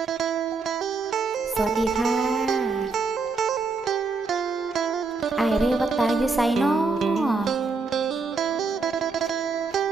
สวัสดีค่ะไอายเรวตาอยู่ไซนอ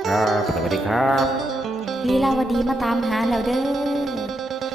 ครับสวัสดีครับลีลาวดีมาตามหาแล้วเด้อ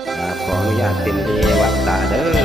ครับขออนุญาตเป็นเอวัตตาเด้อ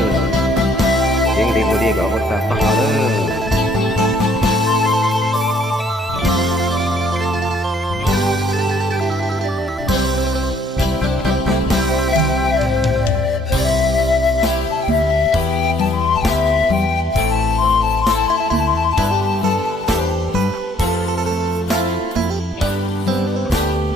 เสียงดีบุดีก็อดตาฟังเอาเด้อ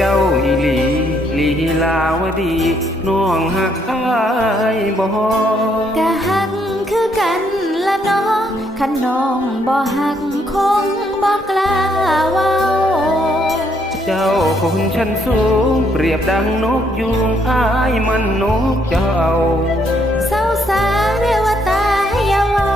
เจ้าอีหลีลีลาวดีน้องฮักอายบ่กะหักคือกันละเน้องขันน้องบ่หักคงบ่กล้าเว้า เจ้าคนชั้นสูง เปรียบดังนกยูงอายมันนกเจ้าเศร้าสาเรวตาอย่าเว้า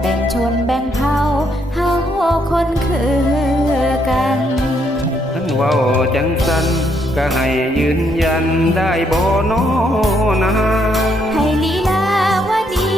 แบ่งชนแบ่งเผ่าเฮาคนคือกันท่าน เว้าจังสันก็ให้ยืนยันได้บ่นอนาให้ลีลาว่าดี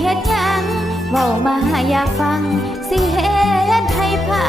เฮ็ดหยังเว้ามาอยากฟัง สิเฮ็ดให้พา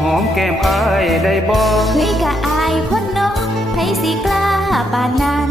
หอมแก้มอายได้บ่เฮ้ยกะอายคนเน้องไผสิกล้าปานนั้น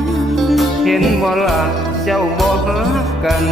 เห็นบ่ล่ะเจ้าบ่ฮักกัน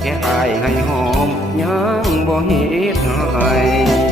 แค่อายให้หอมยังบ่เฮ็ดให้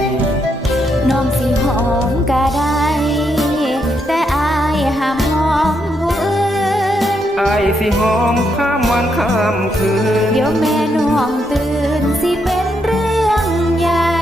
ายสิหอมข้ามวันข้ามคืน เดี๋ยวแม่น้องตื่นสิเป็นเรื่องใหญ่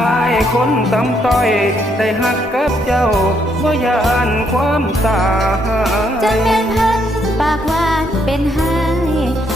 อายคนตำต้อยได้ฮักกับเจ้าบ่ยานความตายจังแม่นเพิ่นปากหวานเป็นไห้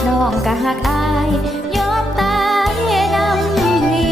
น้องก็หักอายยอมตายนำพี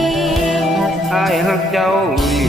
อายฮักเจ้าอี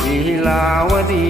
หลีลีลาวดี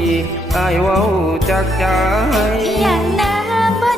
อายเว้าจากใจอย่างนางบ่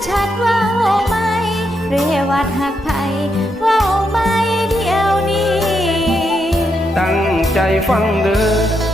ชัดเว่าไหมเรวัดหักไผเว่าไหมเดียวนี้ ตั้งใจฟังเด้อ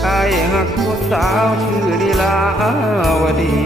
อายฮักผู้สาวชื่อลีลาวดี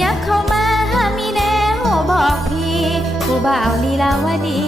ยักเข้ามามีแนวบอกพี่ผู้บ่าวลีลาวดี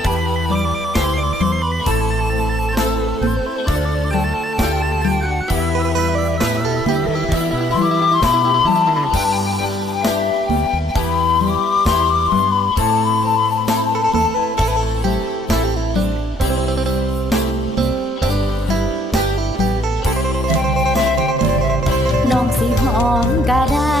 มก็ได้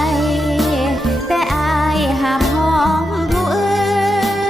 แต่อายห้ามหอมผู้อื่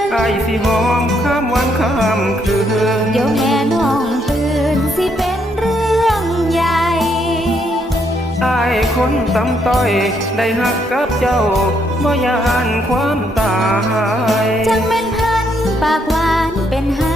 นอายสิหอมข้ามวันข้ามคืน เดี๋ยวแม่น้องตื่นสิเป็นเรื่องใหญ่ อายคนตำต้อย ได้ฮักกับเจ้าบ่ยานความตายจังแม่นพันปากหวานเป็นไห้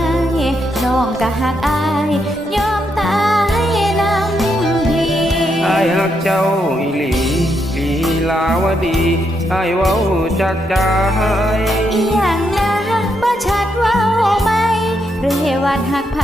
น้องก็หักอาย ยอมตายนำพีอายฮักเจ้าอีหลีลีลาวดีอายเว้าจากใจอีหยังนะบ่ชัดเว่าไหมเรวัดหักไผ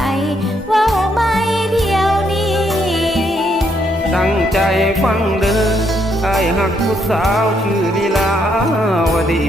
เว่าไหมเดียวนี้ตั้งใจฟังเด้ออายฮักผู้สาวชื่อลีลาวดี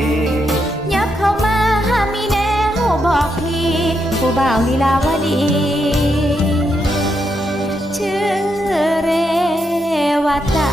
ยับเข้ามาหามีแนวบอกพี่ผู้บ่าวลีลาวดีชื่อเรวั ตา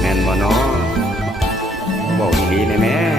แม่นบ่น้อบอกดีๆแน่แม่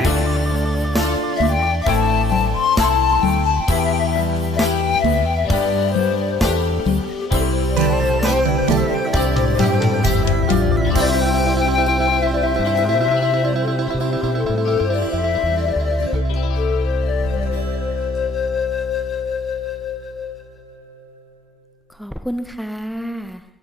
ขอบคุณค่ะ